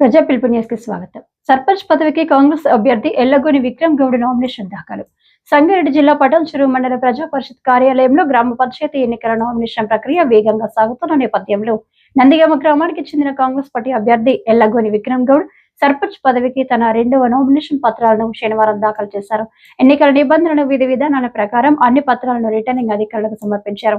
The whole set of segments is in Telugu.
ప్రజా పిలుపు న్యూస్కి స్వాగతం. సర్పంచ్ పదవికి కాంగ్రెస్ అభ్యర్థి ఎల్లగోని విక్రమ్ గౌడ్ నామినేషన్ దాఖలు. సంగారెడ్డి జిల్లా పటాన్చెరు మండల ప్రజా పరిషత్ కార్యాలయంలో గ్రామ పంచాయతీ ఎన్నికల నామినేషన్ ప్రక్రియ వేగంగా సాగుతున్న నేపథ్యంలో నందిగామ గ్రామానికి చెందిన కాంగ్రెస్ పార్టీ అభ్యర్థి ఎల్లగోని విక్రమ్ గౌడ్ సర్పంచ్ పదవికి తన రెండవ నామినేషన్ పత్రాలను శనివారం దాఖలు చేశారు. ఎన్నికల నిబంధనలు విధి విధానాల ప్రకారం అన్ని పత్రాలను రిటర్నింగ్ అధికారులకు సమర్పించారు.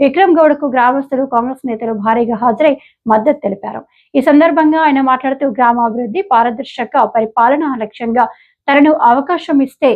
విక్రమ్ గౌడ్కు గ్రామస్తులు కాంగ్రెస్ నేతలు భారీగా హాజరై మద్దతు తెలిపారు. ఈ సందర్భంగా ఆయన మాట్లాడుతూ గ్రామాభివృద్ధి పారదర్శక పరిపాలన లక్ష్యంగా తనను అవకాశం ఇస్తే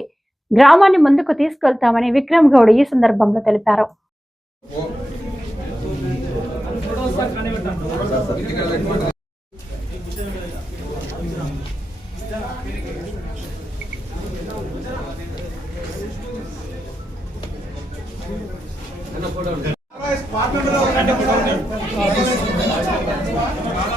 గ్రామాన్ని ముందుకు తీసుకెళ్తామని విక్రమ్ గౌడ్ ఈ సందర్భంలో తెలిపారు.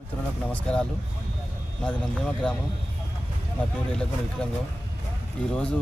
మిత్రులకు నమస్కారాలు. నాది నందేమ గ్రామం. నా పేరు ఎల్లకొండ విక్రంగం. ఈరోజు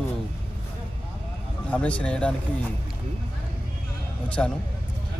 నామినేషన్ వేయడానికి వచ్చాను.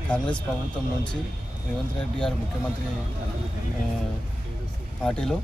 కాంగ్రెస్ ప్రభుత్వం నుంచి రేవంత్ రెడ్డి గారు ముఖ్యమంత్రి పార్టీలో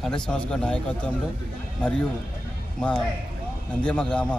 కాంగ్రెస్ సంస్థ నాయకత్వంలో మరియు మా నంద్యామ గ్రామ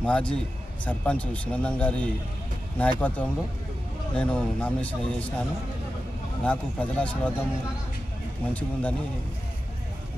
మాజీ సర్పంచ్ సునందం గారి నాయకత్వంలో నేను నామినేషన్ చేసినాను నాకు ప్రజల ఆశీర్వాదం మంచిగా ఉందని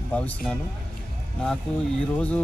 భావిస్తున్నాను. నాకు ఈరోజు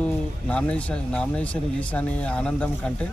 నామినేషన్ నామినేషన్ చేసిన ఆనందం కంటే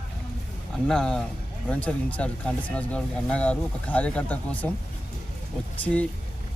అన్న ప్రొఫెసర్ ఇన్ఛార్జ్ కాంటి శ్రీనివాస్ గారు అన్నగారు ఒక కార్యకర్త కోసం వచ్చి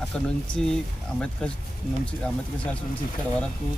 అక్కడ నుంచి అంబేద్కర్ నుంచి అంబేద్కర్ శాస్త్రి నుంచి ఇక్కడ వరకు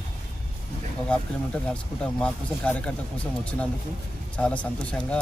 ఒక హాఫ్ కిలోమీటర్ నడుచుకుంటా మా కోసం కార్యకర్త కోసం వచ్చినందుకు చాలా సంతోషంగా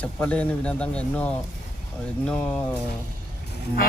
చెప్పలేని విధంగా ఎన్నో ఎన్నో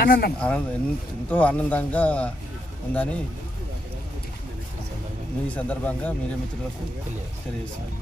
ఆనందం. ఎంతో ఆనందంగా ఉందని మీ సందర్భంగా మీడియా మిత్రులకు తెలియజేస్తున్నాను.